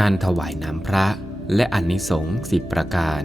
การถวายน้ำพระและอนนิสงส์สิบประการ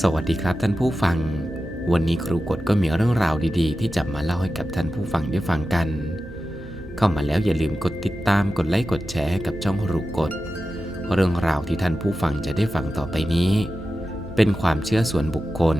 สวัสดีครับท่านผู้ฟัง วันนี้ครูกฎก็มีเรื่องราวดีๆ ที่จะมาเล่าให้กับท่านผู้ฟังได้ฟังกัน เข้ามาแล้วอย่าลืมกดติดตามกดไลค์กดแชร์ให้กับช่องครูกฎเรื่องราวที่ท่านผู้ฟังจะได้ฟังต่อไปนี้ เป็นความเชื่อส่วนบุคคล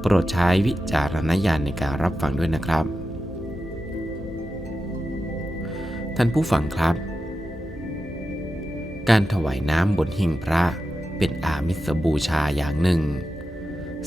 โปรดใช้วิจารณญาณในการรับฟังด้วยนะครับ ท่านผู้ฟังครับ การถวายน้ำบนหิ้งพระเป็นอามิสบูชาอย่างหนึ่ง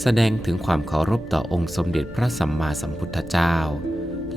แสดงถึงความเคารพต่อองค์สมเด็จพระสัมมาสัมพุทธเจ้า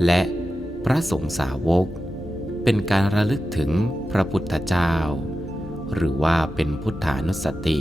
และพระสงฆ์สาวก เป็นการระลึกถึงพระพุทธเจ้า หรือว่าเป็นพุทธานุสติ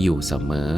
อยู่เสมอ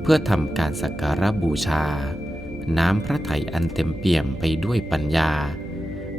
เพื่อทำการสักการะบูชา น้ำพระทัยอันเต็มเปี่ยมไปด้วยปัญญา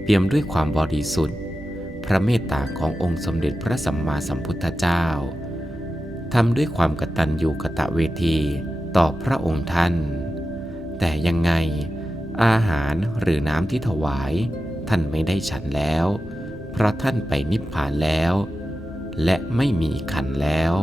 เปี่ยมด้วยความบริสุทธิ์ พระเมตตาขององค์สมเด็จพระสัมมาสัมพุทธเจ้าทำด้วยความกตัญญูกะตะเวทีต่อพระองค์ท่าน แต่ยังไงอาหารหรือน้ำที่ถวาย ท่านไม่ได้ฉันแล้ว เพราะท่านไปนิพพานแล้ว และไม่มีขันแล้ว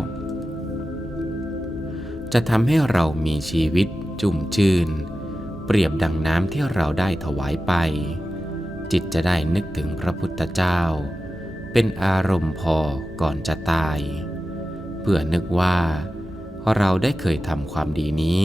จะทำให้เรามีชีวิตจุ่มชื่น เปรียบดังน้ำที่เราได้ถวายไป จิตจะได้นึกถึงพระพุทธเจ้า เป็นอารมณ์พอก่อนจะตาย เพื่อนึกว่าเราได้เคยทำความดีนี้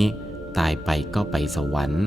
ตายไปก็ไปสวรรค์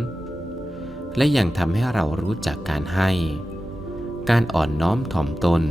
และยังทำให้เรารู้จักการให้ การอ่อนน้อมถ่อมตน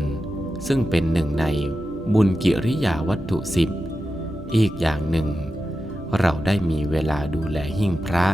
ซึ่งเป็นหนึ่งในบุญกิริยาวัตถุสิบอีกอย่างหนึ่ง เราได้มีเวลาดูแลหิ้งพระ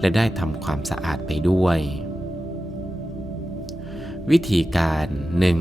และได้ทำความสะอาดไปด้วย วิธีการหนึ่ง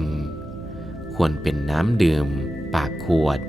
ควรเป็นน้ำดื่ม ปากขวด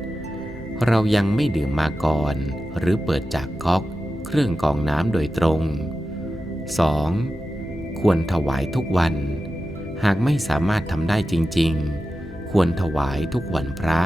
เรายังไม่ดื่มมาก่อน หรือเปิดจากก๊อก เครื่องกรองน้ำโดยตรง 2. ควรถวายทุกวัน หากไม่สามารถทำได้จริง ๆ ควรถวายทุกวันพระ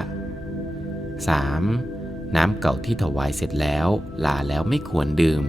3. น้ำเก่าที่ถวายเสร็จแล้วลาแล้วไม่ควรดื่ม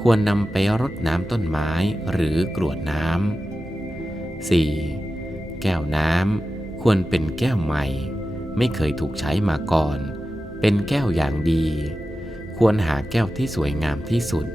ควรนำไปรดน้ำต้นไม้หรือกรวดน้ำ 4. แก้วน้ำควรเป็นแก้วใหม่ ไม่เคยถูกใช้มาก่อน เป็นแก้วอย่างดี ควรหาแก้วที่สวยงามที่สุด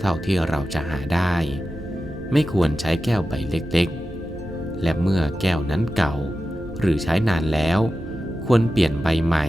เท่าที่เราจะหาได้ ไม่ควรใช้แก้วใบเล็กๆ และเมื่อแก้วนั้นเก่า หรือใช้นานแล้ว ควรเปลี่ยนใบใหม่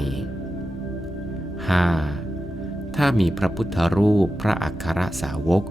5. ถ้ามีพระพุทธรูปพระอัครสาวก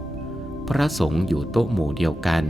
พระสงฆ์อยู่โต๊ะหมู่เดียวกัน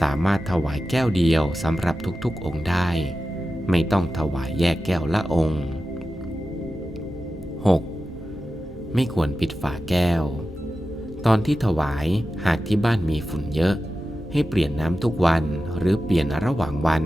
สามารถถวายแก้วเดียวสำหรับทุกๆองค์ได้ ไม่ต้องถวายแยกแก้วละองค์ 6. ไม่ควรปิดฝาแก้ว ตอนที่ถวายหากที่บ้านมีฝุ่นเยอะ ให้เปลี่ยนน้ำทุกวันหรือเปลี่ยนระหว่างวัน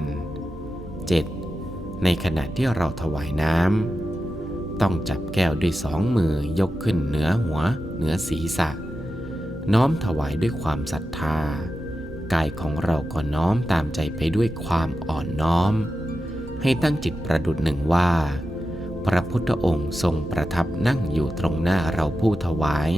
7. ในขณะที่เราถวายน้ำต้องจับแก้วด้วยสองมือยกขึ้นเหนือหัวเหนือศีรษะ น้อมถวายด้วยความศรัทธา กายของเราก็น้อมตามใจไปด้วยความอ่อนน้อม ให้ตั้งจิตประดุดหนึ่งว่า พระพุทธองค์ทรงประทับนั่งอยู่ตรงหน้าเราผู้ถวาย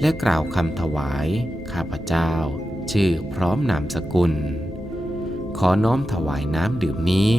และกล่าวคำถวาย ข้าพเจ้า ชื่อพร้อมนามสกุล ขอน้อมถวายน้ำดื่มนี้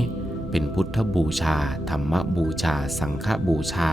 เป็นพุทธบูชา ธรรมบูชา สังฆบูชา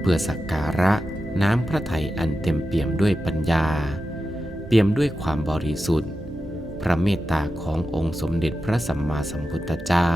เพื่อสักการะน้ำพระทัยอันเต็มเปี่ยมด้วยปัญญา เปี่ยมด้วยความบริสุทธิ์ พระเมตตาขององค์สมเด็จพระสัมมาสัมพุทธเจ้า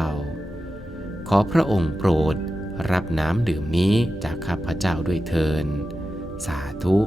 ขอพระองค์โปรดรับน้ำดื่มนี้จากข้าพเจ้าด้วยเทิน สาธุ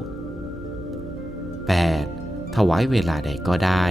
8. ถวายเวลาใดก็ได้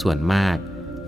ส่วนมาก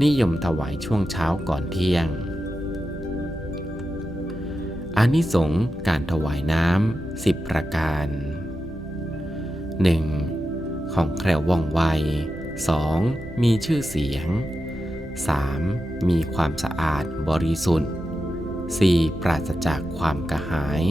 นิยมถวายช่วงเช้าก่อนเที่ยงอานิสงส์การถวายน้ำสิบประการ 1. ของแคล่วว่องไว 2. มีชื่อเสียง 3. มีความสะอาดบริสุทธิ์ 4. ปราศจากความกระหาย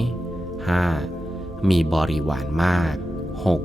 5. มีบริวารมาก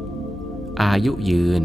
6. อายุยืน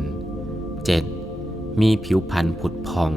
7. มีผิวพรรณผุดพอง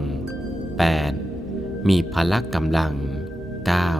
8. มีพละกำลัง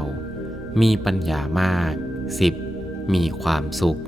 9. มีปัญญามาก 10. มีความสุข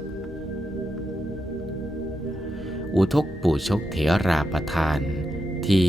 อุทกปูชกเถราประทาน ที่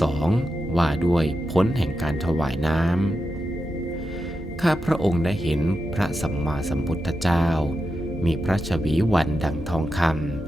สองว่าด้วยพ้นแห่งการถวายน้ำข้าพระองค์ได้เห็นพระสัมมาสัมพุทธเจ้า มีพระชวีวันดังทองค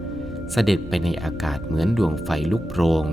ำเสด็จไปในอากาศเหมือนดวงไฟลุกโพรง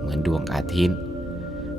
เหมือนดวงอาทิตย์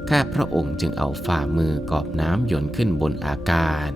ข้าพระองค์จึงเอาฝ่ามือกอบน้ำหยนขึ้นบนอากาศ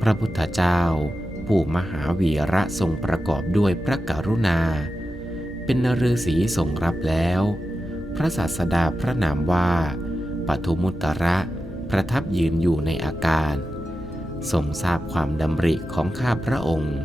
พระพุทธเจ้า ผู้มหาวีระทรงประกอบด้วยพระกรุณา เป็นนฤษีทรงรับแล้ว พระศาสดาพระนามว่าปทุมุตระประทับยืนอยู่ในอากาศทรงทราบความดำริของข้าพระองค์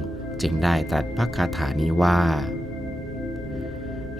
จึงได้ตรัสพระคาถานี้ว่า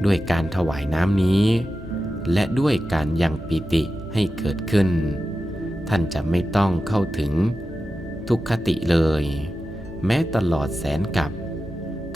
ด้วยการถวายน้ำนี้ และด้วยการยังปิติให้เกิดขึ้น ท่านจะไม่ต้องเข้าถึงทุกขติเลย แม้ตลอดแสนกับ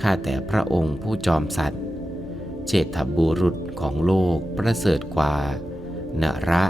ข้าแต่พระองค์ผู้จอมสัตว์ เจตบุรุษของโลกประเสริฐกว่านระ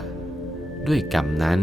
ด้วยกรรมนั้น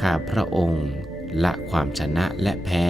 ข้าพระองค์ละความชนะและแพ้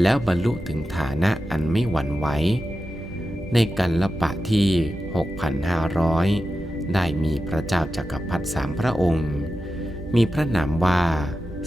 แล้วบรรลุถึงฐานะอันไม่หวั่นไหว ในกันละปะที่ 6,500 ได้มีพระเจ้าจักรพรรดิสามพระองค์ มีพระนามว่า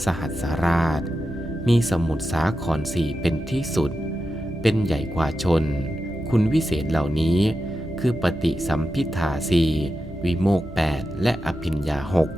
สหัสราช มีสมุทรสาครสี่เป็นที่สุด เป็นใหญ่กว่าชน คุณวิเศษเหล่านี้ คือปฏิสัมพิทาสีวิโมกแปดและอภิญญาหก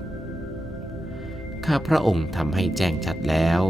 ข้าพระองค์ทำให้แจ้งชัดแล้ว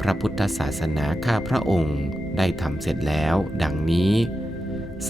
พระพุทธศาสนาข้าพระองค์ได้ทำเสร็จแล้ว ดังนี้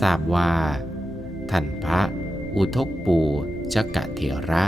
ทราบว่าท่านพระอุทกปูจกะเถระ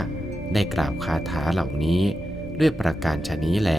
ได้กล่าวคาถาเหล่านี้ด้วยประการชนี้แล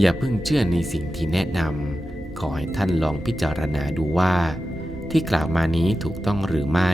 อย่าเพิ่งเชื่อในสิ่งที่แนะนำขอให้ท่านลองพิจารณาดูว่า ที่กล่าวมานี้ถูกต้องหรือไม่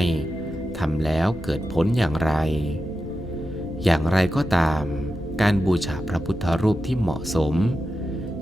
ทำแล้วเกิดผลอย่างไร อย่างไรก็ตาม การบูชาพระพุทธรูปที่เหมาะสม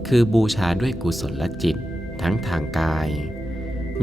คือบูชาด้วยกุศลจิตทั้งทางกาย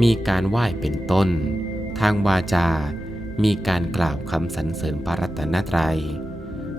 มีการไหว้เป็นต้น ทางวาจา มีการกล่าวคำสรรเสริญพระรัตนตรัย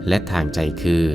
และทางใจคือ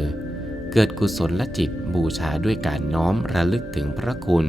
เกิดกุศลจิตบูชาด้วยการน้อมระลึกถึงพระคุณ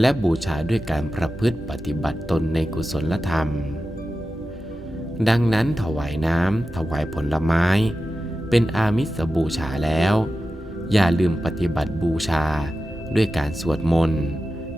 และบูชาด้วยการประพฤติปฏิบัติตนในกุศลธรรม ดังนั้นถวายน้ำถวายผลไม้ เป็นอามิสบูชาแล้ว อย่าลืมปฏิบัติบูชาด้วยการสวดมนต์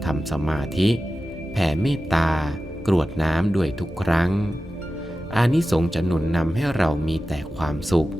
ทำสมาธิ แผ่เมตตากรวดน้ำด้วยทุกครั้ง อานิสงส์จะหนุนนำให้เรามีแต่ความสุข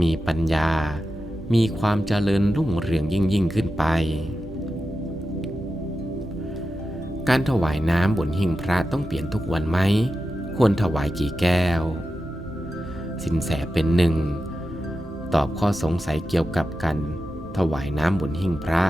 มีปัญญา มีความเจริญรุ่งเรืองยิ่งยิ่งขึ้นไป การถวายน้ำบนหิ้งพระต้องเปลี่ยนทุกวันไหม ควรถวายกี่แก้ว สินแสเป็นหนึ่ง ตอบข้อสงสัยเกี่ยวกับการถวายน้ำบนหิ้งพระ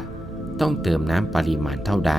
ต้องเติมน้ำปริมาณเท่าใด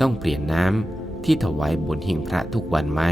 ต้องเปลี่ยนน้ำที่ถวายบนหิ้งพระทุกวันไหม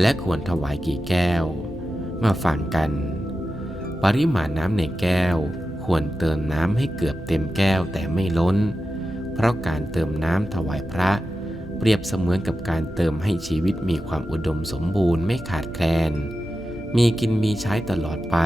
และควรถวายกี่แก้ว มาฟังกัน ปริมาณน้ำในแก้ว ควรเติมน้ำให้เกือบเต็มแก้วแต่ไม่ล้น เพราะการเติมน้ำถวายพระ เปรียบเสมือนกับการเติมให้ชีวิตมีความอุดมสมบูรณ์ไม่ขาดแคลน มีกินมีใช้ตลอดไป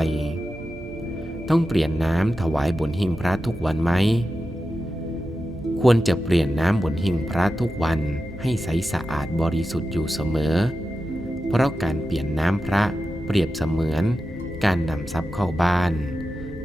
ต้องเปลี่ยนน้ำถวายบนหิ้งพระทุกวันไหม ควรจะเปลี่ยนน้ำบนหิ้งพระทุกวันให้ใสสะอาดบริสุทธิ์อยู่เสมอ เพราะการเปลี่ยนน้ำพระเปรียบเสมือนการนำทรัพย์เข้าบ้าน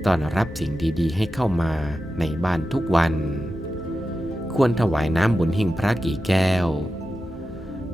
ต้อนรับสิ่งดีๆ ให้เข้ามาในบ้านทุกวัน ควรถวายน้ำบนหิ้งพระกี่แก้ว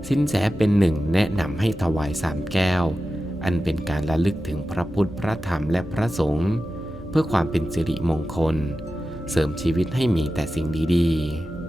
สินแสเป็นหนึ่งแนะนำให้ถวายสามแก้ว อันเป็นการระลึกถึงพระพุทธพระธรรมและพระสงฆ์เพื่อความเป็นสิริมงคล เสริมชีวิตให้มีแต่สิ่งดี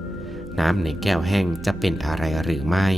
ๆ น้ำในแก้วแห้งจะเป็นอะไรหรือไม่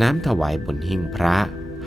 น้ำถวายบนหิ้งพระ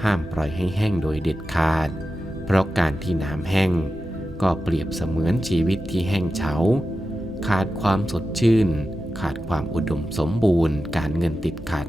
ห้ามปล่อยให้แห้งโดยเด็ดขาด เพราะการที่น้ำแห้งก็เปรียบเสมือนชีวิตที่แห้งเฉา ขาดความสดชื่น ขาดความอุดมสมบูรณ์ การเงินติดขัด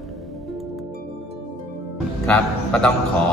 ครับก็ต้องขอ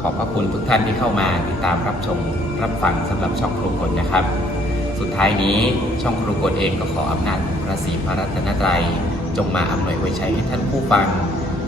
ขอบพระคุณทุกท่านที่เข้ามาติดตามรับชมรับฟังสำหรับช่องครูกฎนะครับ สุดท้ายนี้ช่องครูกฎเองก็ขออำนาจพระศรีพระรัตนตรัยจงมาอำนวยไว้ใช้ให้ท่านผู้ฟัง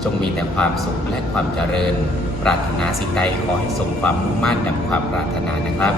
จงมีแต่ความสุขและความเจริญ ปรารถนาสิ่งใดขอให้สมความมุ่งมั่นดังความปรารถนานะครับ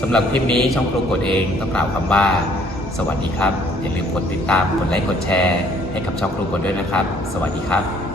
สำหรับคลิปนี้ช่องครูกฎเองต้องกล่าวคำว่า สวัสดีครับ อย่าลืมกดติดตาม กดไลค์ กดแชร์ ให้กับช่องครูกดด้วยนะครับ สวัสดีครับ